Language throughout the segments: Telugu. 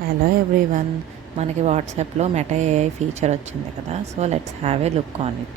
హలో ఎవ్రీవన్ మనకి వాట్సాప్లో మెటా ఏఐ ఫీచర్ వచ్చింది కదా so let's have a look on it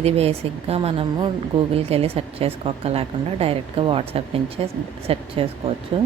ఇది బేసిక్గా మనము గూగుల్కి వెళ్ళి సెర్చ్ చేసుకోక లేకుండా డైరెక్ట్గా వాట్సాప్ నుంచే సెర్చ్ చేసుకోవచ్చు.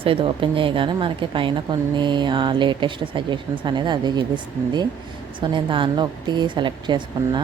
సో ఇది ఓపెన్ చేయగానే మనకి పైన కొన్ని లేటెస్ట్ సజెషన్స్ అనేది అది చూపిస్తుంది. సో నేను దానిలో ఒకటి సెలెక్ట్ చేసుకున్న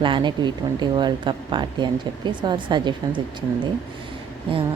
planet V twenty world cup party అని చెప్పి సో అది సజెషన్స్ ఇచ్చింది.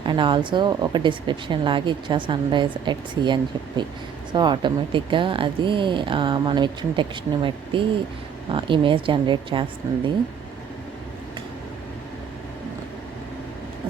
అండ్ ఆల్సో ఒక డిస్క్రిప్షన్ లాగా ఇచ్చా సన్ రైజ్ ఎట్ సీ అని చెప్పి. సో ఆటోమేటిక్గా అది మనం ఇచ్చిన టెక్స్ట్ని బట్టి ఇమేజ్ జనరేట్ చేస్తుంది.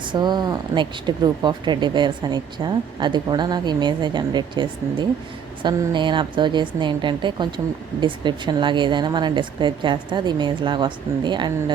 So next group of teddy bears అని ఇచ్చా. అది కూడా నాకు ఇమేజ్ జనరేట్ చేసింది. సో నేను అబ్జర్వ్ చేసింది ఏంటంటే కొంచెం డిస్క్రిప్షన్ లాగా ఏదైనా మనం డిస్క్రైబ్ చేస్తే అది ఇమేజ్ లాగా వస్తుంది. అండ్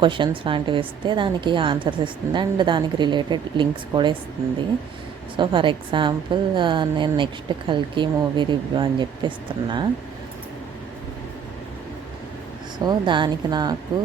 క్వశ్చన్స్ లాంటివి ఇస్తే దానికి ఆన్సర్స్ ఇస్తుంది. అండ్ దానికి రిలేటెడ్ లింక్స్ కూడా ఇస్తుంది. సో ఫర్ ఎగ్జాంపుల్ నేను నెక్స్ట్ కల్కి మూవీ రివ్యూ అని చెప్పిస్తున్నా. సో దానికి నాకు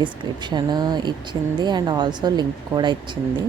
డిస్క్రిప్షన్ ఇచ్చింది అండ్ ఆల్సో లింక్ కూడా ఇచ్చింది.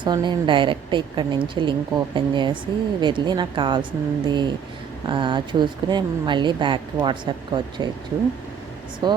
సో నేను డైరెక్ట్ ఇక్కడ నుంచి లింక్ ఓపెన్ చేసి వెళ్ళి నాకు కావాల్సింది చూసుకుని మళ్ళీ బ్యాక్ వాట్సాప్కి వచ్చేయచ్చు. సో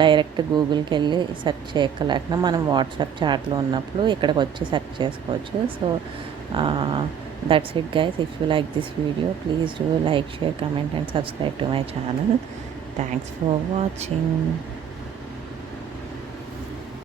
డైరెక్ట్ గూగుల్కి వెళ్ళి సెర్చ్ చేయక్కలేకుండా మనం వాట్సాప్ చాట్లో ఉన్నప్పుడు ఇక్కడికి వచ్చి సెర్చ్ చేసుకోవచ్చు. So that's it guys if you like this video please do like share comment and subscribe to my channel thanks for watching